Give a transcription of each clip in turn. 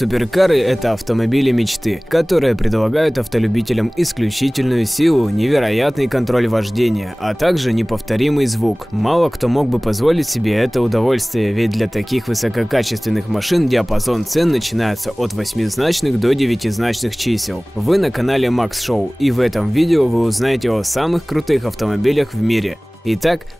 Суперкары – это автомобили мечты, которые предлагают автолюбителям исключительную силу, невероятный контроль вождения, а также неповторимый звук. Мало кто мог бы позволить себе это удовольствие, ведь для таких высококачественных машин диапазон цен начинается от восьмизначных до девятизначных чисел. Вы на канале Max Show, и в этом видео вы узнаете о самых крутых автомобилях в мире. Итак,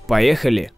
поехали!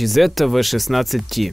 Чизетта V16T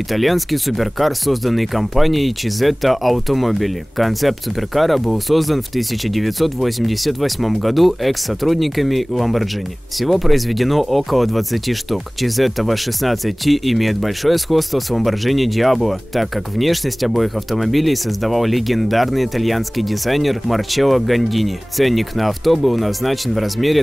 Итальянский суперкар, созданный компанией Cizetta Automobili. Концепт суперкара был создан в 1988 году экс-сотрудниками Lamborghini. Всего произведено около 20 штук. Cizetta V16T имеет большое сходство с Lamborghini Diablo, так как внешность обоих автомобилей создавал легендарный итальянский дизайнер Марчелло Гандини. Ценник на авто был назначен в размере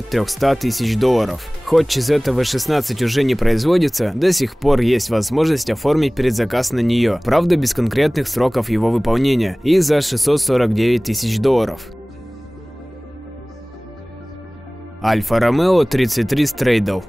300 тысяч долларов. Хоть Cizetta V16 уже не производится, до сих пор есть возможность оформить оформить предзаказ на нее, правда без конкретных сроков его выполнения, и за 649 тысяч долларов. Альфа Ромео 33 Стрейдл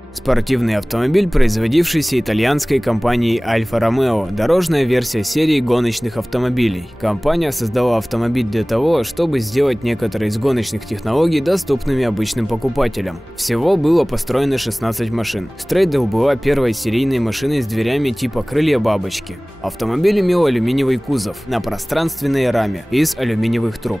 Спортивный автомобиль, производившийся итальянской компанией Альфа Ромео, дорожная версия серии гоночных автомобилей. Компания создала автомобиль для того, чтобы сделать некоторые из гоночных технологий доступными обычным покупателям. Всего было построено 16 машин. Стрейдл была первой серийной машиной с дверями типа крылья бабочки. Автомобиль имел алюминиевый кузов на пространственной раме из алюминиевых труб.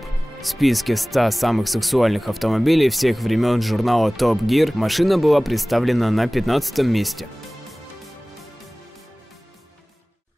В списке 100 самых сексуальных автомобилей всех времен журнала Top Gear машина была представлена на 15 месте.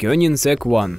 Koenigsegg One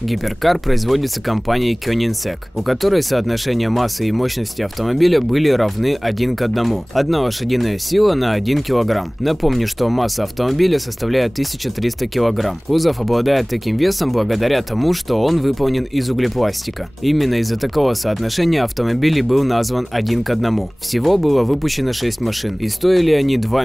Гиперкар производится компанией Koenigsegg, у которой соотношение массы и мощности автомобиля были равны 1 к 1. Одна лошадиная сила на 1 кг. Напомню, что масса автомобиля составляет 1300 кг. Кузов обладает таким весом благодаря тому, что он выполнен из углепластика. Именно из-за такого соотношения автомобиль был назван 1 к 1. Всего было выпущено 6 машин, и стоили они 2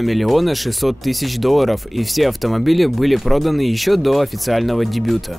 миллиона 600 тысяч долларов, и все автомобили были проданы еще до официального дебюта.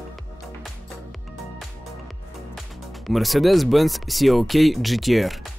Mercedes-Benz CLK GTR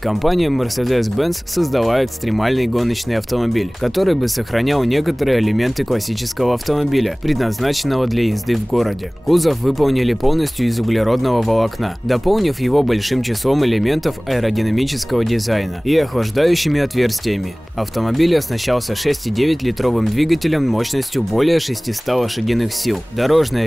Компания Mercedes-Benz создала экстремальный гоночный автомобиль, который бы сохранял некоторые элементы классического автомобиля, предназначенного для езды в городе. Кузов выполнили полностью из углеродного волокна, дополнив его большим числом элементов аэродинамического дизайна и охлаждающими отверстиями. Автомобиль оснащался 6,9-литровым двигателем мощностью более 600 лошадиных сил. Дорожная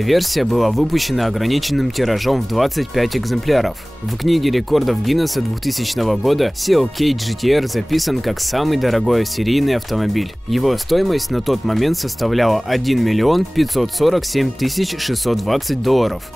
версия была выпущена ограниченным тиражом в 25 экземпляров. В книге рекордов Гиннесса 2000 года года CLK GTR записан как самый дорогой серийный автомобиль. Его стоимость на тот момент составляла 1 миллион 547 тысяч 620 долларов.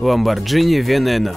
Lamborghini Veneno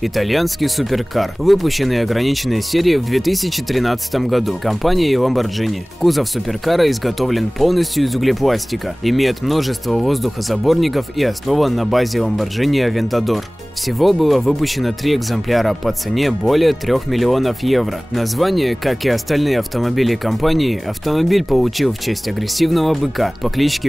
итальянский суперкар, выпущенный ограниченной серии в 2013 году компанией Lamborghini. Кузов суперкара изготовлен полностью из углепластика, имеет множество воздухозаборников и основан на базе Lamborghini Aventador. Всего было выпущено три экземпляра по цене более 3 миллионов евро. Название, как и остальные автомобили компании, автомобиль получил в честь агрессивного быка по кличке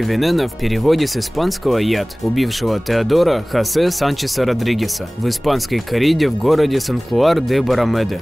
Венена в переводе с испанского «яд», убившего Теодора Хосе Санчеса Родригеса в испанской кориде в городе Сан-Клуар де Барамеде.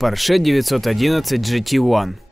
Porsche 911 GT1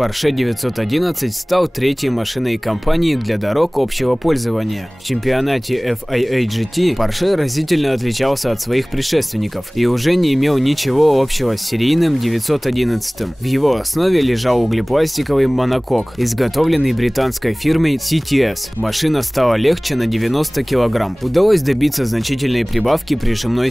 Porsche 911 стал третьей машиной компании для дорог общего пользования. В чемпионате FIA GT Porsche разительно отличался от своих предшественников и уже не имел ничего общего с серийным 911. В его основе лежал углепластиковый монокок, изготовленный британской фирмой CTS. Машина стала легче на 90 кг. Удалось добиться значительной прибавки прижимной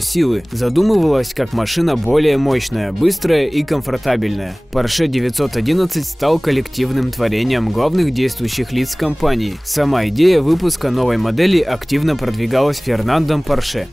силы. Задумывалась как машина более мощная, быстрая и комфортабельная. Porsche 911 стал коллективным творением главных действующих лиц компании. Сама идея выпуска новой модели активно продвигалась Фернандом Порше.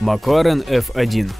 Макларен F1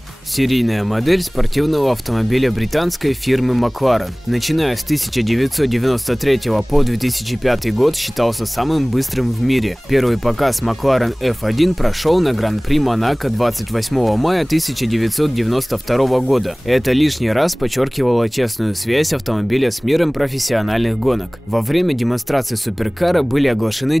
Серийная модель спортивного автомобиля британской фирмы McLaren. Начиная с 1993 по 2005 год считался самым быстрым в мире. Первый показ McLaren F1 прошел на Гран-при Монако 28 мая 1992 года. Это лишний раз подчеркивало тесную связь автомобиля с миром профессиональных гонок. Во время демонстрации суперкара были оглашены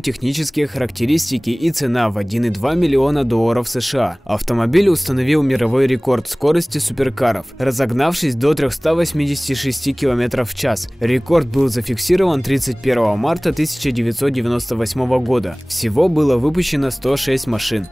технические характеристики и цена в 1,2 миллиона долларов США. Автомобиль установил мировой рекорд рекорд скорости суперкаров, разогнавшись до 386 км в час. Рекорд был зафиксирован 31 марта 1998 года. Всего было выпущено 106 машин.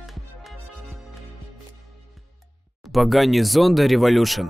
Pagani Zonda Revolution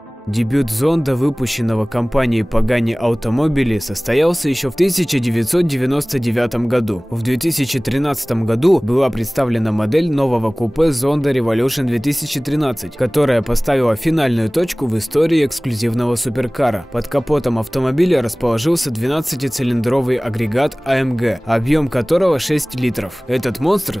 Дебют зонда, выпущенного компанией Pagani Automobili, состоялся еще в 1999 году. В 2013 году была представлена модель нового купе Zonda Revolution 2013, которая поставила финальную точку в истории эксклюзивного суперкара. Под капотом автомобиля расположился 12-цилиндровый агрегат AMG, объем которого 6 литров. Этот монстр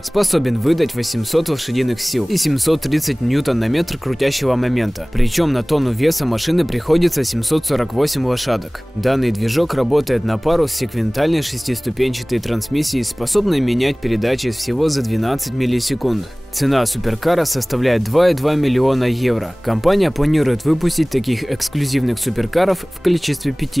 способен выдать 800 лошадиных сил и 730 ньютон на метр крутящего момента, причем на тонну веса веса машины приходится 748 лошадок. Данный движок работает на пару с секвентальной шестиступенчатой трансмиссией, способной менять передачи всего за 12 миллисекунд. Цена суперкара составляет 2,2 миллиона евро. Компания планирует выпустить таких эксклюзивных суперкаров в количестве 5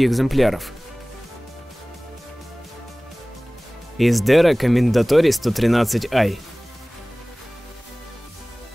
экземпляров. Издера Commendatory 113i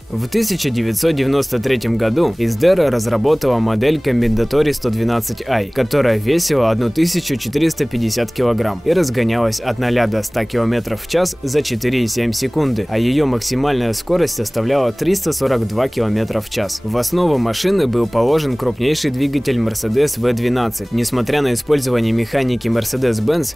в 1993 году Издера разработала модель Commendatory 112i, которая весила 1450 кг и разгонялась от 0 до 100 км в час за 4,7 секунды, а ее максимальная скорость составляла 342 км в час. В основу машины был положен крупнейший двигатель Mercedes V12. Несмотря на использование механики Mercedes-Benz,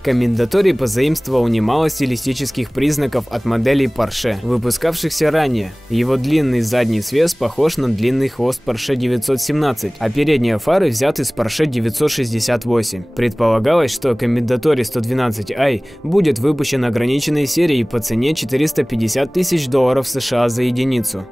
Commendatory позаимствовал немало стилистических признаков от моделей Porsche, выпускавшихся ранее. Его длинный длинный задний свес похож на длинный хвост Porsche 917, а передние фары взяты с Porsche 968. Предполагалось, что Commendatore 112i будет выпущен ограниченной серией по цене 450 тысяч долларов США за единицу.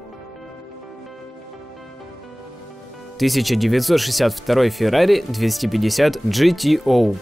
1962 Ferrari 250 GTO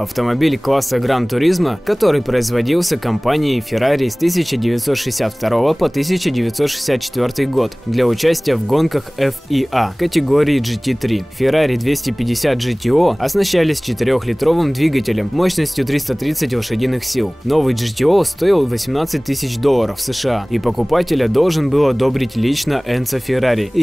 Автомобиль класса Gran Turismo, который производился компанией Ferrari с 1962 по 1964 год для участия в гонках FIA категории GT3. Ferrari 250 GTO оснащались 4-литровым двигателем мощностью 330 лошадиных сил. Новый GTO стоил 18 тысяч долларов США, и покупателя должен был одобрить лично Энцо Феррари и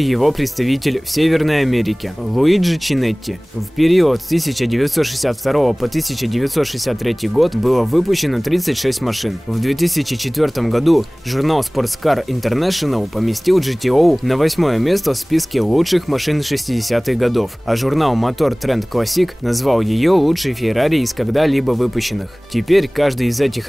его представитель в Северной Америке Луиджи Чинетти. В период с 1962 по 1964 1963 год было выпущено 36 машин. В 2004 году журнал Sportscar International поместил GTO на восьмое место в списке лучших машин 60-х годов, а журнал Motor Trend Classic назвал ее лучшей Феррари из когда-либо выпущенных. Теперь каждый из этих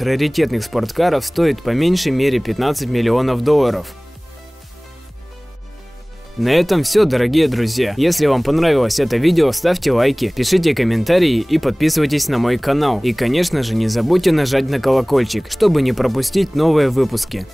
раритетных спорткаров стоит по меньшей мере 15 миллионов долларов. На этом все, дорогие друзья. Если вам понравилось это видео, ставьте лайки, пишите комментарии и подписывайтесь на мой канал. И конечно же не забудьте нажать на колокольчик, чтобы не пропустить новые выпуски.